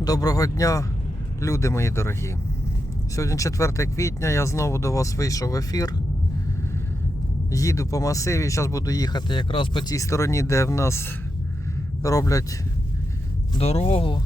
Доброго дня, люди мої дорогі. Сьогодні 4 квітня, я знову до вас вийшов в ефір. Їду по масиві, зараз буду їхати якраз по тій стороні, де в нас роблять дорогу.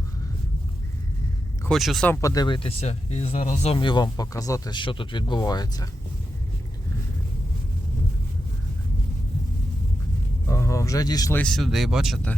Хочу сам подивитися і заразом і вам показати, що тут відбувається. Ага, вже дійшли сюди, бачите?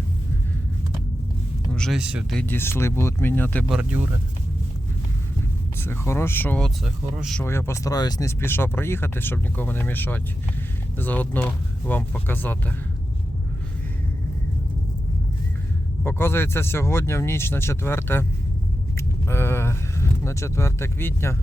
Вже сюди дійшли, будуть міняти бордюри. Це хорошо, це хорошо. Я постараюсь не спіша проїхати, щоб нікому не мішати. Заодно вам показати. Показується сьогодні в ніч на 4, е, на 4 квітня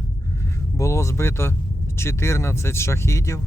було збито 14 шахідів.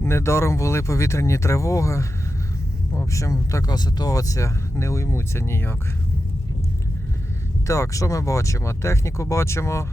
Недаром були повітряні тривоги. В общем, така ситуація, не уймуться ніяк. Так, що ми бачимо? Техніку бачимо.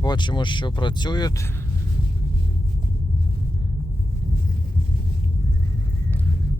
Бачимо, що працюють.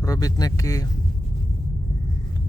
Робітники.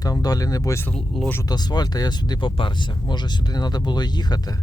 Там далі, небось, ложуть асфальт, а я сюди поперся. Може сюди не треба було їхати.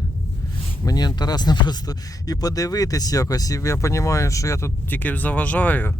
Мені інтересно просто і подивитись якось, і я розумію, що я тут тільки заважаю.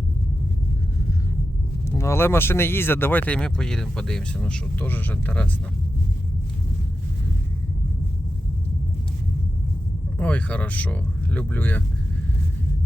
Ну, але машини їздять, давайте і ми поїдемо, подивимося. Ну що, теж ж інтересно. Ой, хорошо, люблю я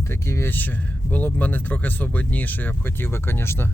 такі речі. Було б мене трохи свободніше, я б хотів би, звісно,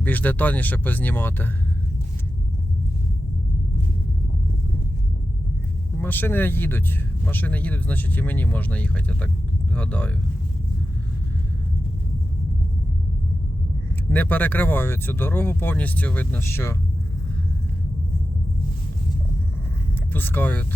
більш детальніше познімати. Машини їдуть. Машини їдуть, значить і мені можна їхати, я так гадаю. Не перекриваю цю дорогу повністю, видно, що пускають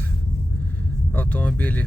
автомобілі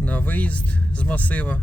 на виїзд з масива.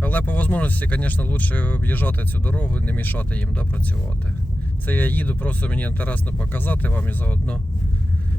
Але по можливості, звісно, краще об'їжджати цю дорогу і не мішати їм да, працювати. Це я їду, просто мені інтересно показати вам і заодно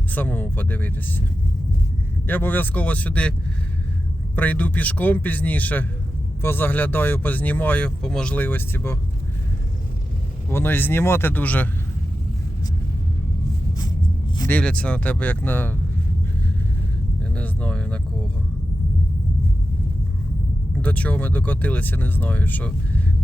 самому подивитись. Я обов'язково сюди прийду пішком пізніше, позаглядаю, познімаю по можливості, бо воно і знімати дуже дивляться на тебе як на. Я не знаю на кого. До чого ми докотилися, не знаю, що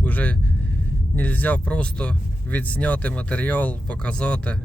вже нельзя просто відзняти матеріал, показати.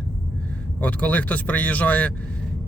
От коли хтось приїжджає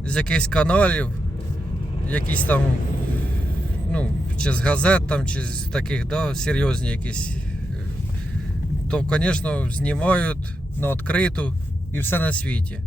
з якихось каналів, якісь там, ну, чи з газет, там, чи з таких, да, серйозні якісь, е, то, звісно, знімають на відкриту і все на світі.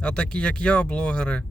А такі, як я, блогери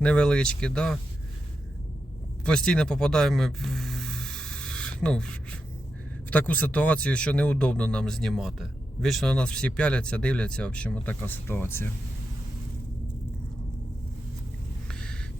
невеличкі, да, постійно попадаємо в, ну, в таку ситуацію, що неудобно нам знімати. Вічно на нас всі пяляться, дивляться, в общем, така ситуація.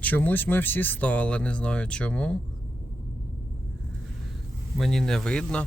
Чомусь ми всі стали, не знаю чому. Мені не видно.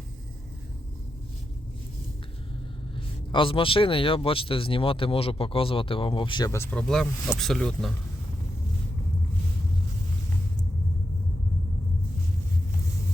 А з машини я, бачите, знімати можу показувати вам взагалі без проблем. Абсолютно.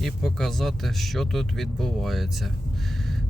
І показати, що тут відбувається.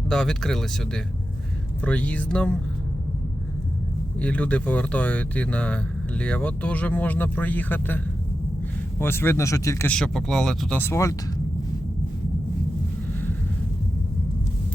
Да, відкрили сюди проїзд нам. І люди повертають і наліво теж можна проїхати. Ось видно, що тільки що поклали тут асфальт.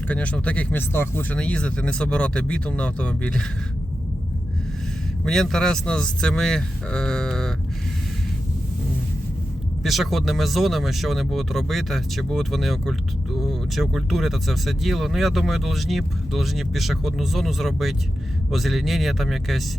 Звісно, в таких містах краще не їздити, не збирати бітум на автомобілі. Мені інтересно з цими е, пішохідними зонами, що вони будуть робити, чи будуть вони окульту... чи окультурити це все діло. Ну я думаю, должні б, должні б пішохідну зону зробити, озеленення там якесь.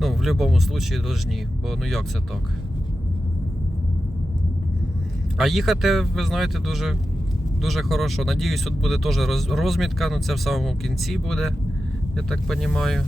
Ну, в будь-якому випадку должні, бо ну як це так? А їхати, ви знаєте, дуже, дуже хорошо. Надіюсь, тут буде теж розмітка, ну це в самому кінці буде, я так розумію.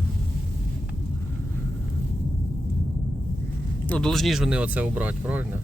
Ну, должні ж вони оце обрати, правильно?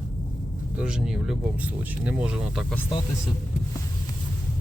Должні, в будь-якому випадку. Не може воно так остатися.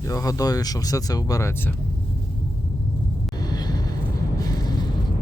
Я гадаю, що все це убереться.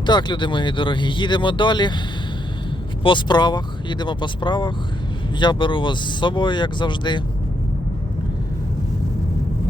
Так, люди мої дорогі, їдемо далі. По справах. Їдемо по справах. Я беру вас з собою, як завжди.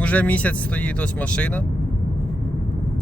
Уже місяць стоїть ось машина.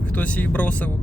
хтось її бросив.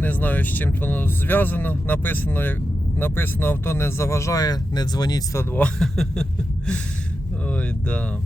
Не знаю, з чим воно зв'язано. Написано, написано авто не заважає, не дзвоніть 102. Ой, да.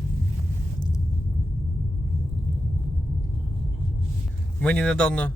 Мені недавно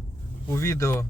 у відео,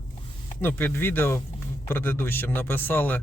ну під відео предыдущим написали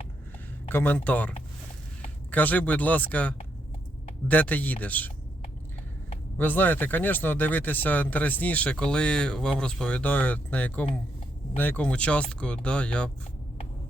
коментар. Кажи, будь ласка, де ти їдеш? Ви знаєте, звісно, дивитися інтересніше, коли вам розповідають, на якому, на якому частку да, я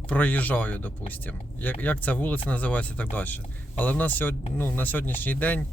проїжджаю, допустим. Як, як ця вулиця називається і так далі. Але в нас сьогодні, ну, на сьогоднішній день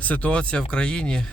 ситуація в країні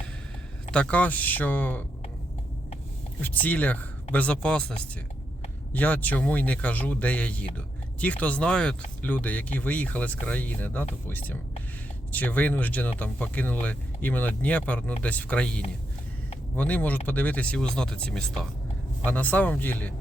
така, що в цілях безопасності я чому й не кажу, де я їду. Ті, хто знають, люди, які виїхали з країни, да, допустим, чи винуждено там покинули іменно Дніпр, ну десь в країні, вони можуть подивитися і узнати ці міста. А на самом ділі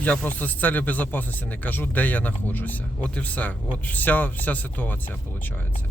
я просто з целью безопасності не кажу, де я знаходжуся. От і все. От вся, вся ситуація виходить.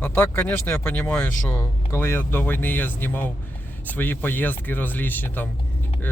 А так, звісно, я розумію, що коли я до війни я знімав свої поїздки розлічні, там,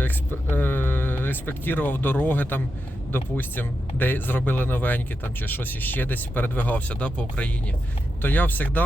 експ, е, інспектував дороги, там, допустим, де зробили новенькі, там, чи щось іще десь передвигався да, по Україні, то я завжди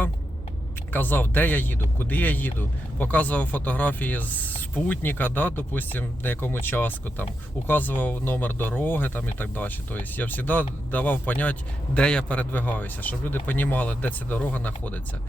казав, де я їду, куди я їду, показував фотографії з спутника, да, допустим, на якому частку, там, указував номер дороги там, і так далі. Тобто я завжди давав понять, де я передвигаюся, щоб люди розуміли, де ця дорога знаходиться,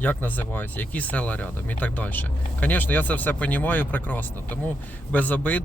як називається, які села рядом і так далі. Звісно, я це все розумію прекрасно, тому без обид.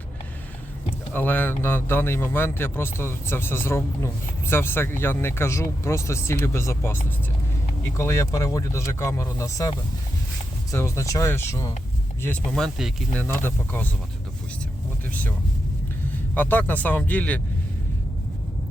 Але на даний момент я просто це все зроблю. Ну, це все я не кажу просто з цілею безпечності. І коли я переводю навіть камеру на себе, це означає, що є моменти, які не треба показувати, допустимо. От і все. А так, на самом ділі,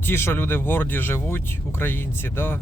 ті, що люди в городі живуть, українці, да,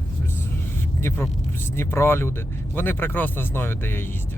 Дніпро, з Дніпра люди, вони прекрасно знають, де я їздю.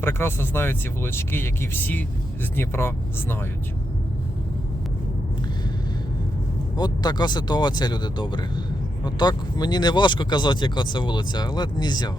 Прекрасно знають ці вулички, які всі з Дніпра знають. От така ситуація, люди добрі. Отак мені не важко казати, яка це вулиця, але нельзя.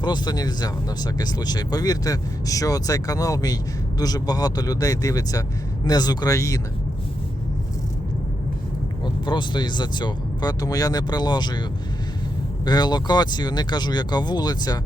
Просто нельзя на всякий случай. Повірте, що цей канал мій дуже багато людей дивиться не з України. От просто із-за цього. Тому я не прилажую геолокацію, не кажу, яка вулиця.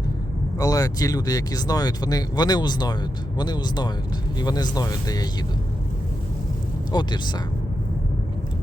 Але ті люди, які знають, вони, вони узнають. Вони узнають. І вони знають, де я їду. От і все.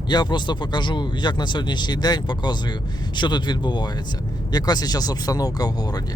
Я просто покажу, як на сьогоднішній день показую, що тут відбувається, яка зараз обстановка в городі.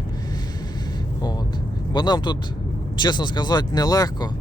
От. Бо нам тут, чесно сказати, нелегко.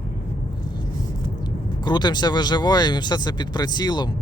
Крутимося, виживаємо, і все це під прицілом,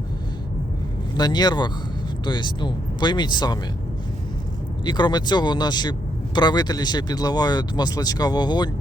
на нервах. Тобто, ну, пойміть самі. І крім цього, наші правителі ще підливають маслачка в огонь.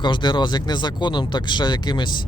Кожен раз, як не законом, так ще якимись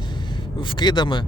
вкидами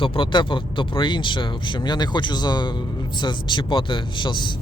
то про те, про, то про інше. В общем, я не хочу за це чіпати зараз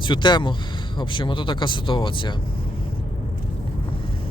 цю тему. В общем, ото така ситуація.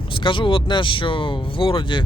Скажу одне, що в городі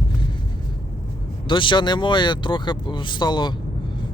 доща немає, трохи стало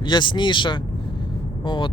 ясніше. От.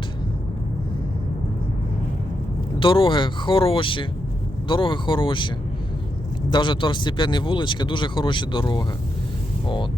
Дороги хороші. Дороги хороші. Навіть второстепенні вулички, дуже хороші дороги. От.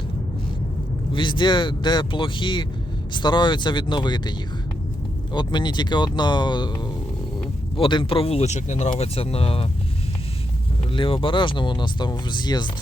Везде, де плохі, стараються відновити їх. От мені тільки одна, один провулочок не нравиться на Лівобережному, у нас там з'їзд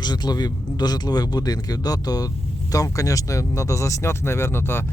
в житлові, до житлових будинків, да, то там, звісно, треба засняти, мабуть, та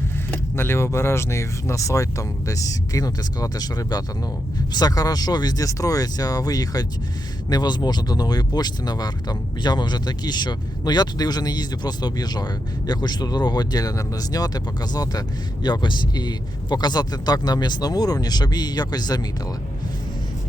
на лівобережний на сайт там десь кинути, сказати, що ребята, ну все хорошо, везде строїться, а виїхати невозможно до нової почти наверх. Там ями вже такі, що ну я туди вже не їздю, просто об'їжджаю. Я хочу ту дорогу віддільно наверно, зняти, показати якось і показати так на місному рівні, щоб її якось замітили.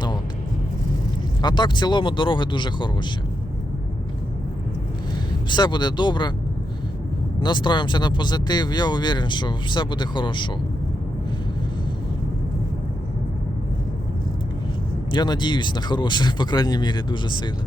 От. А так в цілому дороги дуже хороші. Все буде добре. Настроїмося на позитив, я уверен, що все буде хорошо. Я надіюсь на хороше, по крайній мірі, дуже сильно.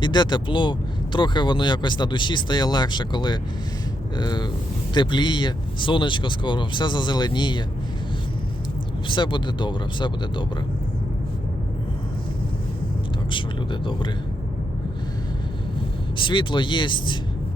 Іде тепло, трохи воно якось на душі стає легше, коли е, тепліє, сонечко скоро, все зазеленіє. Все буде добре, все буде добре. Так що, люди добрі. Світло є.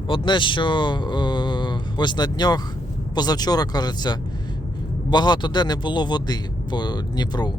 Одне, що е, ось на днях, позавчора, кажеться, багато де не було води по Дніпру.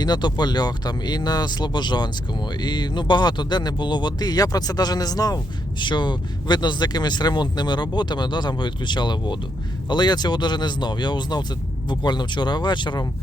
І на Тополях, там, і на Слобожанському, і ну, багато де не було води. Я про це навіть не знав, що видно з якимись ремонтними роботами да, там відключали воду. Але я цього навіть не знав. Я узнав це буквально вчора вечором.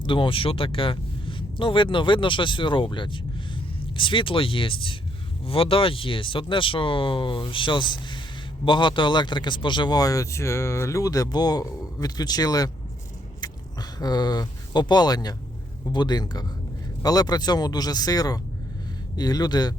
Думав, що таке. Ну, видно, видно, щось роблять. Світло є, вода є. Одне, що зараз багато електрики споживають е, люди, бо відключили е, опалення в будинках. Але при цьому дуже сиро, і люди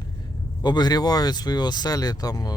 обігрівають свої оселі там е,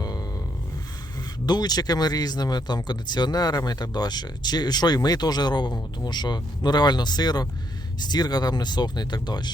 дуйчиками різними, там, кондиціонерами і так далі. Чи, що і ми теж робимо, тому що ну, реально сиро, стірка там не сохне і так далі.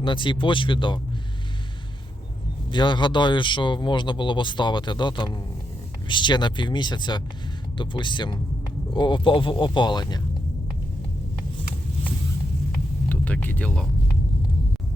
На цій почві, так. Да. Я гадаю, що можна було б оставити, да, там, ще на півмісяця, допустим, оп- оп- опалення. Тут такі діла.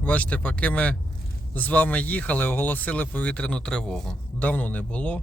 Бачите, поки ми з вами їхали, оголосили повітряну тривогу. Давно не було.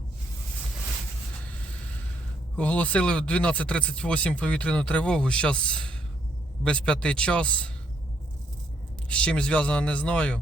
Оголосили в 12.38 повітряну тривогу. Зараз без п'яти час. З чим зв'язано, не знаю.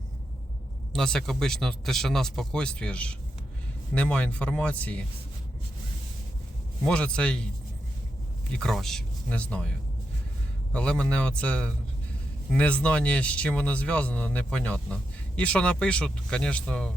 У нас, як обично, тишина, спокойствие ж. Немає інформації. Може це і, і краще, не знаю. Але мене оце незнання, з чим воно зв'язано, непонятно. І що напишуть, звісно,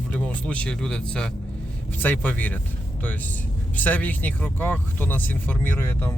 в будь-якому випадку люди це, в це й повірять. Тобто, все в їхніх руках, хто нас інформує там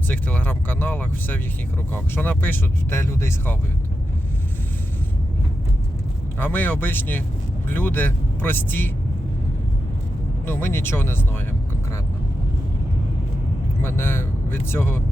в, цих телеграм-каналах, все в їхніх руках. Що напишуть, те люди й схавають. А ми обичні люди, прості. Ну, ми нічого не знаємо конкретно. Мене від цього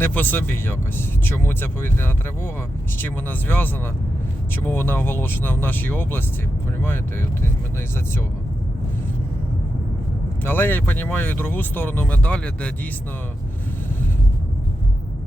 не по собі якось. Чому ця повітряна тривога, з чим вона зв'язана, чому вона оголошена в нашій області? От іменно із-за цього. Але я й розумію і другу сторону медалі, де дійсно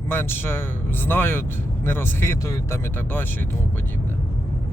менше знають, не розхитують там і так далі і тому подібне.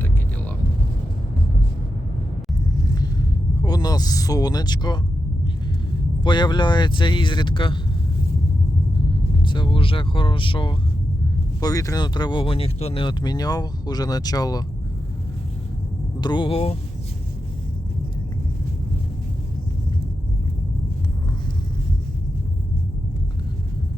Такі діла. У нас сонечко появляється ізрідка. Це вже хорошо. Повітряну тривогу ніхто не відміняв, уже начало другого.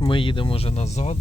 Ми їдемо вже назад.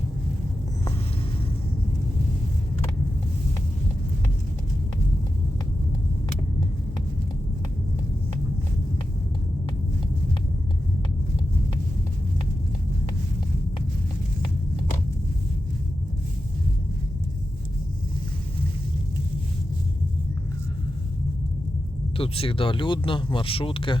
Всегда людно, маршрутка.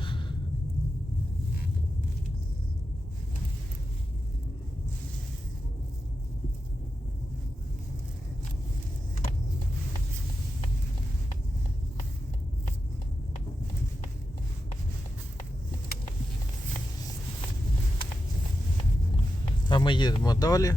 А ми їдемо далі.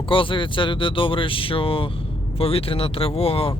Оказується, люди добрі, що повітряна тривога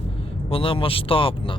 вона масштабна.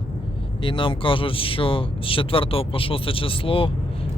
І нам кажуть, що з 4 по 6 число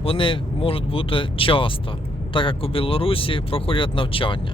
вони можуть бути часто, так як у Білорусі проходять навчання.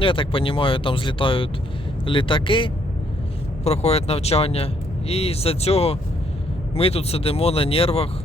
Ну, я так розумію, там злітають літаки, проходять навчання, і з-за цього ми тут сидимо на нервах.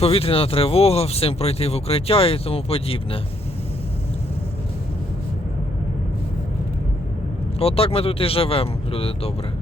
Повітряна тривога, всім пройти в укриття і тому подібне. Отак ми тут і живемо, люди добре.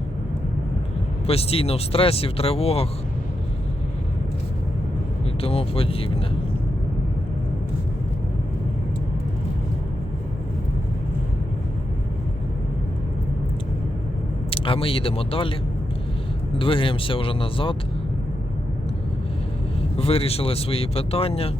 Постійно в стресі, в тривогах і тому подібне. А ми їдемо далі. Двигаємося вже назад. Вирішили свої питання.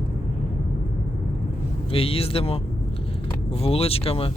І їздимо вуличками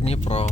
Дніпра.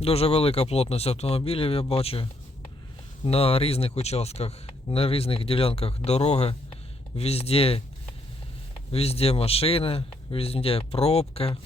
Дуже велика плотність автомобілів я бачу на різних участках, на різних ділянках дороги. Везде, везде машини, везде пробка.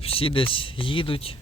Всі десь їдуть.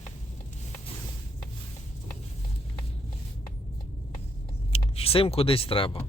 Всім кудись треба.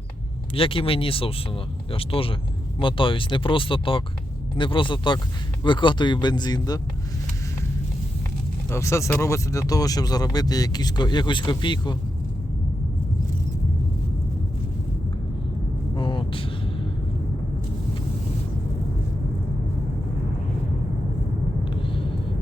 Як і мені, собственно. Я ж теж мотаюсь не просто так. Не просто так викатую бензин, да? А все це робиться для того, щоб заробити якусь, якусь копійку. От.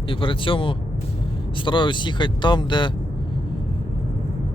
І при цьому стараюсь їхати там, де.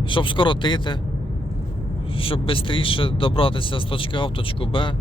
Щоб скоротити, щоб швидше добратися з точки А в точку Б.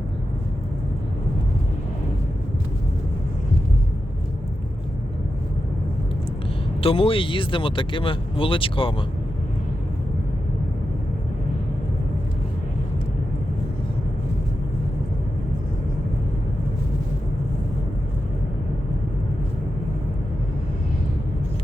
Тому і їздимо такими вуличками.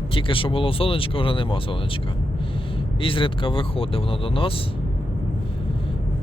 Тільки що було сонечко, вже нема сонечка. Ізрідка виходить воно до нас.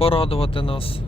Порадувати нас.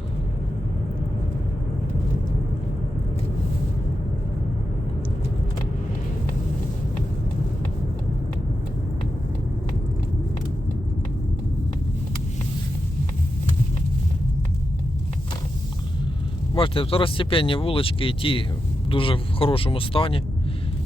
Бачите, второстепенні вулички і ті дуже в хорошому стані.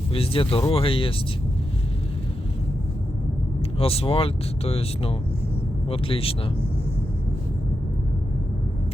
Везде дороги є. Асфальт, то есть, ну, отлично.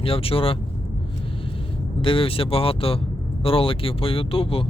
Я вчора дивився багато роликів по Ютубу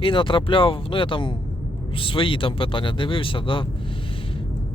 і натрапляв, ну я там свої там питання дивився, да?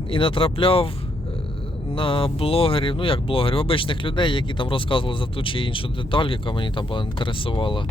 І натрапляв е, на блогерів, ну як блогерів, обичних людей, які там розказували за ту чи іншу деталь, яка мені там була інтересувала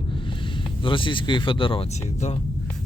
з Російської Федерації. Да?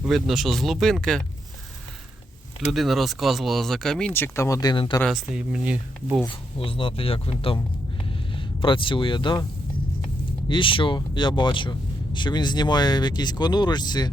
Видно, що з глибинки людина розказувала за камінчик, там один інтересний мені був узнати, як він там працює. Да? І що я бачу? Що він знімає в якійсь конурочці,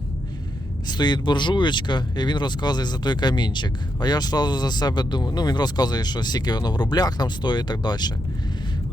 стоїть буржуєчка, і він розказує за той камінчик. А я ж одразу за себе думаю, ну він розказує, що скільки воно в рублях там стоїть і так далі.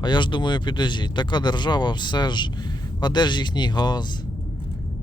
А я ж думаю, підождіть, така держава, все ж. А де ж їхній газ?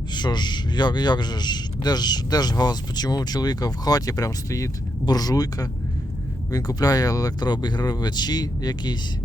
Що ж, як, як же ж, де ж, де ж газ? Чому у чоловіка в хаті прям стоїть буржуйка? Він купляє електрообігрівачі якісь.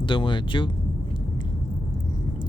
Думаю, тю.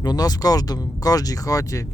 У нас в кожному, в кожній хаті,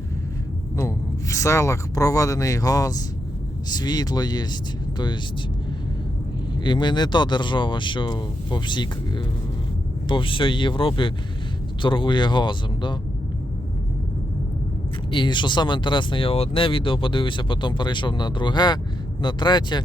ну, в селах проведений газ, світло є. Тобто, і ми не та держава, що по всій, е, по всій Європі торгує газом. Да? І що саме інтересне, я одне відео подивився, потім перейшов на друге, на третє,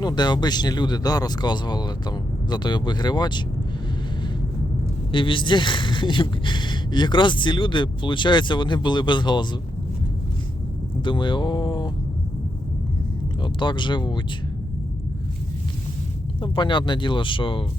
ну, де обичні люди да, розказували там за той обігрівач. І везде, і якраз ці люди, виходить, вони були без газу. Думаю, о, отак живуть. Ну, понятне діло, що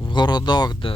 в городах, де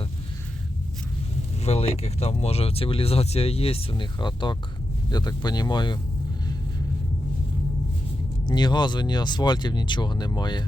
великих, там може цивілізація є у них, а так, я так розумію, ні газу, ні асфальтів, нічого немає.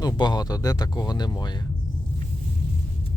Ну, багато де такого немає.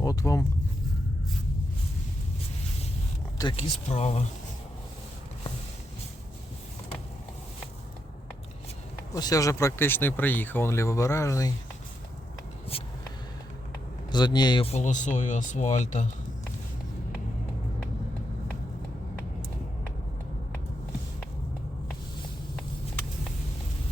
От вам такі справи. Ось я вже практично і приїхав, он лівобережний. З однією полосою асфальта.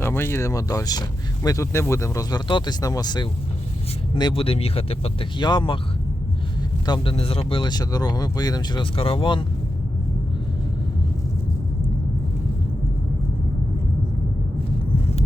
А ми їдемо далі. Ми тут не будемо розвертатись на масив, не будемо їхати по тих ямах, там де не зробили ще дорогу. Ми поїдемо через караван.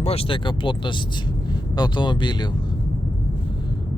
Бачите, яка плотність автомобілів.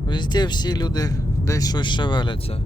Везде всі люди десь щось шевеляться.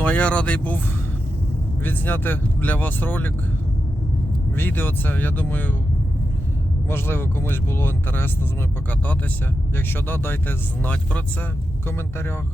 Ну а я радий був відзняти для вас ролик. Відео це, я думаю, можливо комусь було інтересно з мною покататися. Якщо да, дайте знати про це в коментарях.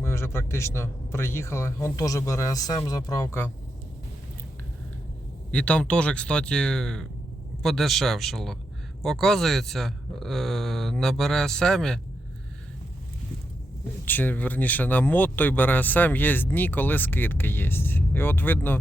Ми вже практично приїхали. Он теж бере СМ заправка. І там теж, кстати, подешевшало. Оказується, е, на БРСМі, чи верніше на мото і БРСМ є дні, коли скидки є. І от видно,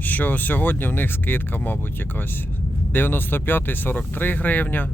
що сьогодні в них скидка, мабуть, якась. 95-й 43 гривня.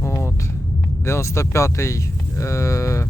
От. 95-й е,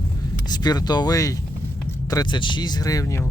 спіртовий 36 гривнів.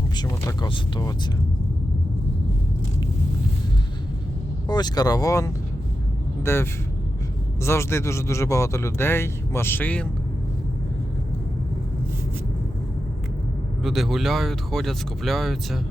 В общем, така ситуація. Ось караван, де завжди дуже-дуже багато людей, машин. Люди гуляють, ходять, скупляються.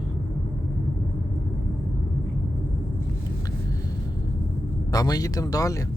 А ми їдемо далі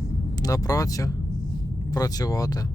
на працю працювати.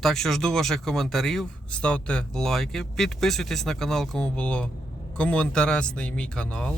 Так що жду ваших коментарів, ставте лайки, підписуйтесь на канал, кому було кому інтересний мій канал.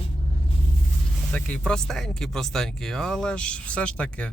Такий простенький, простенький, але ж все ж таки.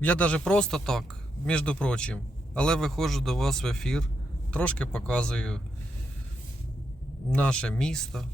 Я навіть просто так, між прочим, але виходжу до вас в ефір, трошки показую наше місто,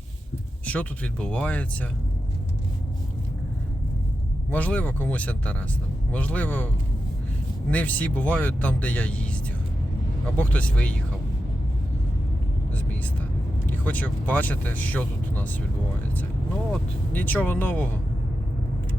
що тут відбувається. Можливо, комусь інтересно. Можливо, не всі бувають там, де я їздив. Або хтось виїхав хоче бачити, що тут у нас відбувається. Ну от, нічого нового.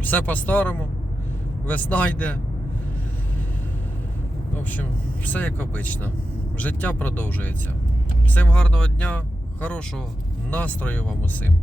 Все по-старому. Весна йде. В общем, все як обично. Життя продовжується. Всім гарного дня, хорошого настрою вам усім.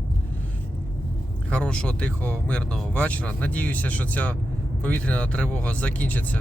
Хорошого, тихого, мирного вечора. Надіюся, що ця повітряна тривога закінчиться.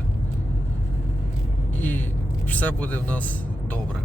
І все буде в нас добре.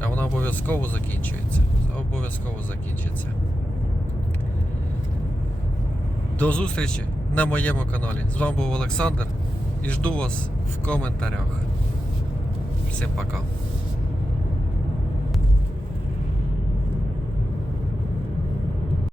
А вона обов'язково закінчується. Обов'язково закінчиться. До зустрічі на моєму каналі. З вами був Олександр і жду вас в коментарях. Всім пока.